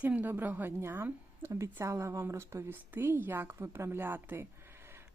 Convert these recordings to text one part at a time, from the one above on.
Всім доброго дня! Обіцяла вам розповісти, як виправляти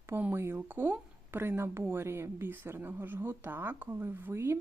помилку при наборі бісерного жгута, коли ви е,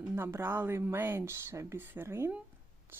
набрали менше бісерин,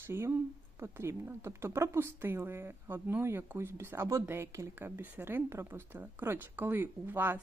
чим потрібно. Тобто пропустили одну якусь бісерину, або декілька бісерин пропустили. Коротше, коли у вас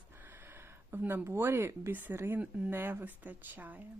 в наборі бісерин не вистачає.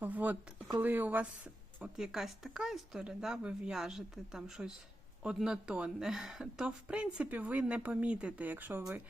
От коли у вас от якась така історія, да, ви в'яжете там щось однотонне, то в принципі ви не помітите, якщо ви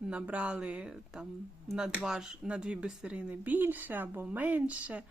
набрали там на два на дві бисерини більше або менше.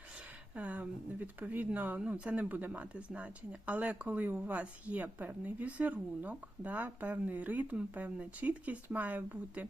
Ем, відповідно, ну, це не буде мати значення. Але коли у вас є певний візерунок, да, певний ритм, певна чіткість має бути,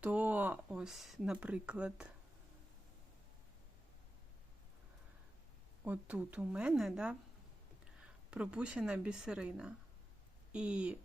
то ось, наприклад, отут у мене да, пропущена бісерина. І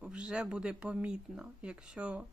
вже буде помітно, якщо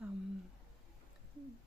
ем,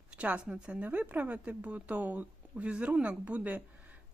вчасно це не виправити, бо то візерунок буде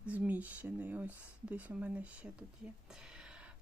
зміщений. Ось десь у мене ще тут є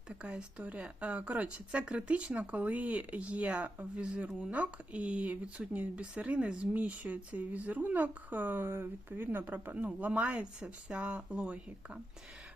така історія. Е, коротше, це критично, коли є візерунок і відсутність бісерини зміщує цей візерунок, е, відповідно, ну, ламається вся логіка.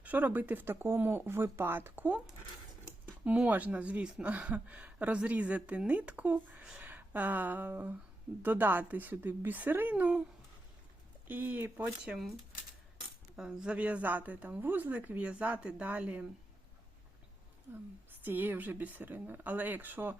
Що робити в такому випадку? Можна, звісно, розрізати нитку, е, додати сюди бісерину і потім зав'язати там вузлик, в'язати далі з цією вже бісериною. Але якщо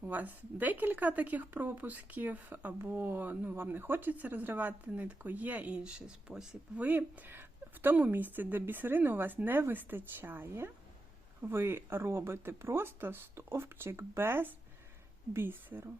у вас декілька таких пропусків, або ну, вам не хочеться розривати нитку, є інший спосіб. Ви в тому місці, де бісерини у вас не вистачає, ви робите просто стовпчик без бісеру.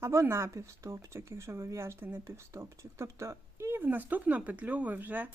Або напівстовпчик, якщо ви в'яжете напівстовпчик. Тобто, і в наступну петлю ви вже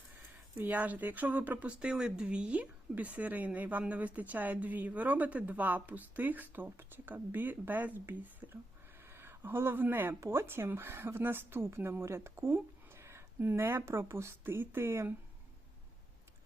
в'яжете. Якщо ви пропустили дві бісерини і вам не вистачає дві, ви робите два пустих стовпчика без бісеру. Головне потім в наступному рядку не пропустити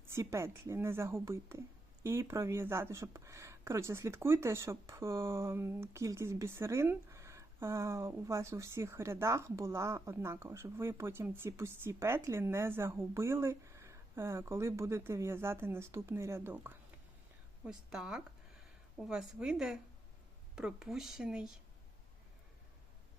ці петлі, не загубити і пров'язати, щоб, коротше, слідкуйте, щоб е, кількість бісерин е, у вас у всіх рядах була однакова, щоб ви потім ці пусті петлі не загубили. Е, коли будете в'язати наступний рядок. Ось так у вас вийде пропущений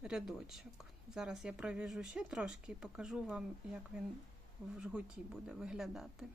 рядочок. Зараз я пров'яжу ще трошки і покажу вам, як він в жгуті буде виглядати.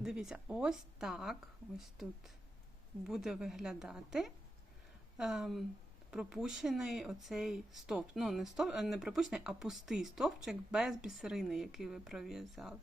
Дивіться, ось так, ось тут буде виглядати. Пропущений оцей стовп. Ну, не стовп, не пропущений, а пустий стовпчик без бісерини, який ви пров'язали.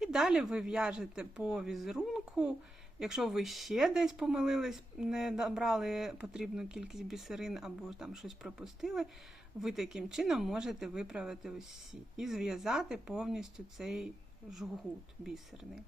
І далі ви в'яжете по візерунку. Якщо ви ще десь помилились, не набрали потрібну кількість бісерин або там щось пропустили, ви таким чином можете виправити усі і зв'язати повністю цей жгут бісерний.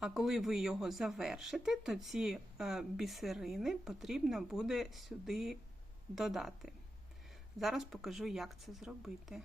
А коли ви його завершите, то ці е, бісерини потрібно буде сюди додати. Зараз покажу, як це зробити.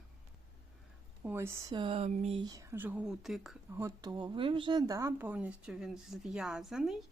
Ось е, мій жгутик готовий вже, да, повністю він зв'язаний.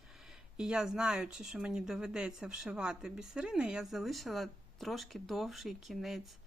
І я, знаючи, що мені доведеться вшивати бісерини, я залишила трошки довший кінець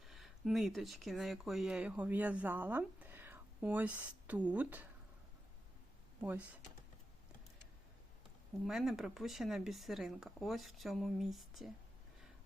ниточки, на якої я його в'язала. Ось тут. Ось у мене пропущена бісеринка. Ось в цьому місці.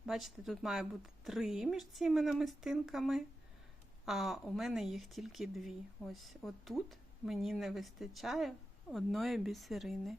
Бачите, тут має бути три між цими намистинками, а у мене їх тільки дві. Ось отут мені не вистачає одної бісерини.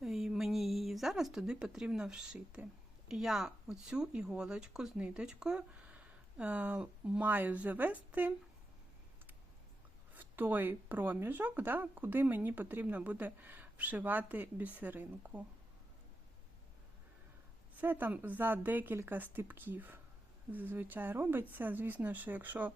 І мені її зараз туди потрібно вшити. Я оцю іголочку з ниточкою е, маю завести той проміжок, да, куди мені потрібно буде вшивати бісеринку. Це там за декілька стипків зазвичай робиться. Звісно, що якщо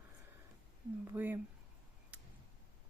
ви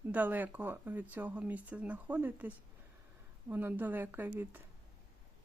далеко від цього місця знаходитесь, воно далеко від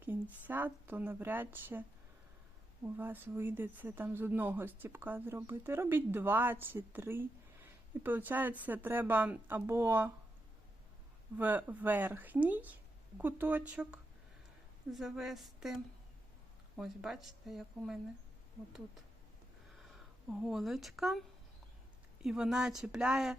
кінця, то навряд чи у вас вийде це там з одного стіпка зробити. Робіть два чи три, І виходить, треба або в верхній куточок завести. Ось, бачите, як у мене отут голочка. І вона чіпляє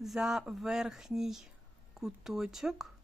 за верхній куточок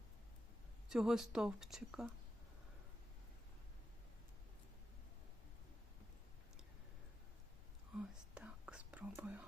цього стовпчика. Ось так, спробую.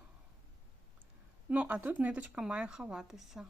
Ну, а тут ниточка має ховатися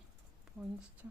повністю.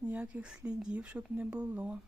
Ніяких слідів, щоб не було.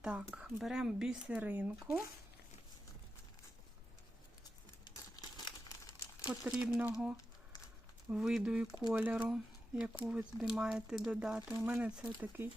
Так, беремо бісеринку потрібного виду і кольору, яку ви сюди маєте додати. У мене це такий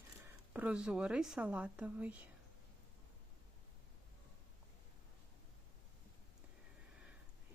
прозорий салатовий.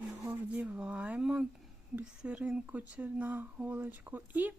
Його вдіваємо, бісеринку чи на голочку. І,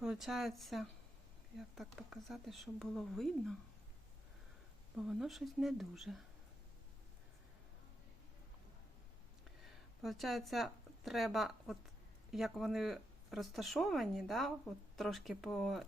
виходить, як так показати, щоб було видно, бо воно щось не дуже. Получається, треба, от як вони розташовані, да, от трошки по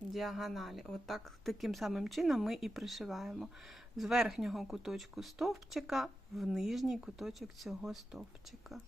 діагоналі. От так, таким самим чином ми і пришиваємо з верхнього куточку стовпчика в нижній куточок цього стовпчика.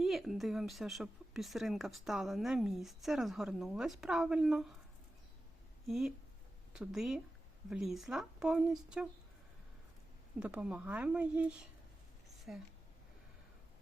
І дивимося, щоб пісринка встала на місце, розгорнулась правильно і туди влізла повністю. Допомагаємо їй. Все.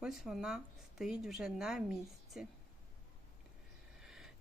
Ось вона стоїть вже на місці.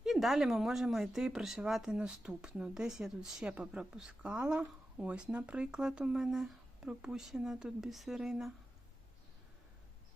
І далі ми можемо йти пришивати наступну. Десь я тут ще попропускала. Ось, наприклад, у мене пропущена тут бісерина.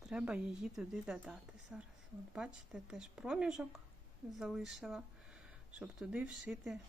Треба її туди додати зараз. От бачите, теж проміжок залишила, щоб туди вшити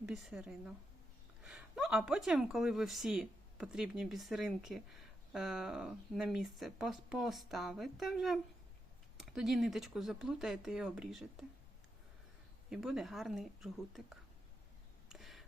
бісерину. Ну, а потім, коли ви всі потрібні бісеринки е, на місце поставите вже, тоді ниточку заплутаєте і обріжете. І буде гарний жгутик.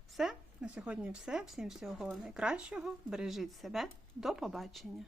Все, на сьогодні все. Всім всього найкращого. Бережіть себе. До побачення!